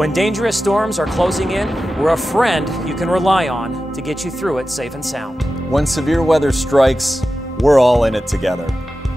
When dangerous storms are closing in, we're a friend you can rely on to get you through it safe and sound. When severe weather strikes, we're all in it together.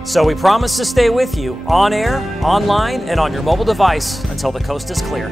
So we promise to stay with you on air, online, and on your mobile device until the coast is clear.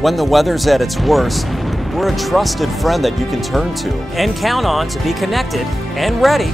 When the weather's at its worst, we're a trusted friend that you can turn to. And count on to be connected and ready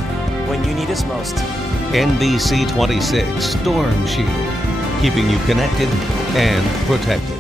when you need us most. NBC 26 Storm Shield, keeping you connected and protected.